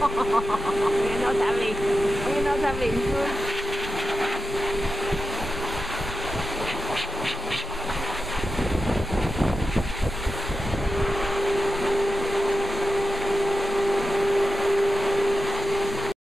You're not having, you're not having food.